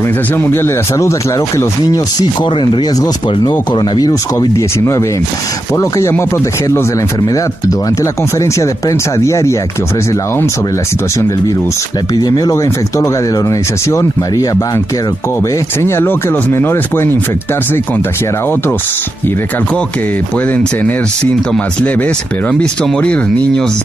Organización Mundial de la Salud aclaró que los niños sí corren riesgos por el nuevo coronavirus COVID-19, por lo que llamó a protegerlos de la enfermedad durante la conferencia de prensa diaria que ofrece la OMS sobre la situación del virus. La epidemióloga infectóloga de la organización, María Van Kerkhove, señaló que los menores pueden infectarse y contagiar a otros, y recalcó que pueden tener síntomas leves, pero han visto morir niños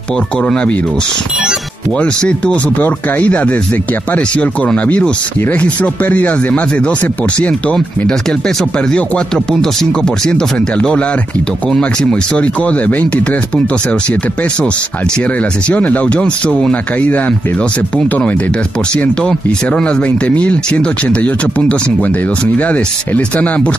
por coronavirus. Wall Street tuvo su peor caída desde que apareció el coronavirus y registró pérdidas de más de 12%, mientras que el peso perdió 4.5% frente al dólar y tocó un máximo histórico de 23.07 pesos. Al cierre de la sesión, el Dow Jones tuvo una caída de 12.93% y cerró en las 20.188.52 unidades. El Standard Poor's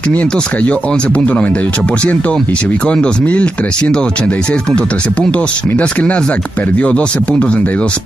500 cayó 11.98% y se ubicó en 2.386.13 puntos, mientras que el Nasdaq perdió 12.32%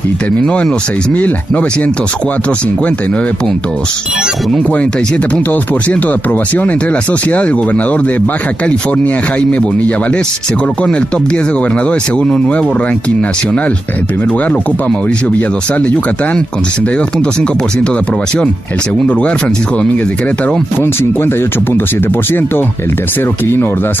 y terminó en los 6.904.59 puntos. Con un 47.2% de aprobación entre la sociedad, el gobernador de Baja California, Jaime Bonilla Valdés, se colocó en el top 10 de gobernadores según un nuevo ranking nacional. El primer lugar lo ocupa Mauricio Villadosal de Yucatán con 62.5% de aprobación. El segundo lugar, Francisco Domínguez de Querétaro con 58.7%. El tercero, Quirino Ordaz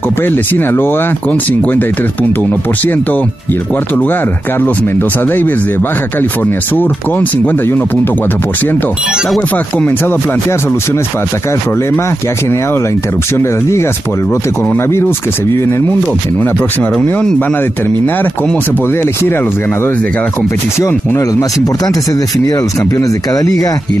Copel de Sinaloa con 53.1%. Y el cuarto lugar, Carlos Mendoza Davis de Baja California Sur con 51.4%. La UEFA ha comenzado a plantear soluciones para atacar el problema que ha generado la interrupción de las ligas por el brote coronavirus que se vive en el mundo. En una próxima reunión van a determinar cómo se podría elegir a los ganadores de cada competición. Uno de los más importantes es definir a los campeones de cada liga y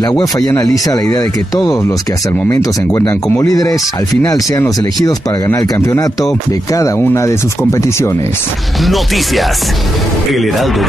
la UEFA ya analiza la idea de que todos los que hasta el momento se encuentran como líderes al final sean los elegidos para ganar el campeonato de cada una de sus competiciones. Noticias. El Heraldo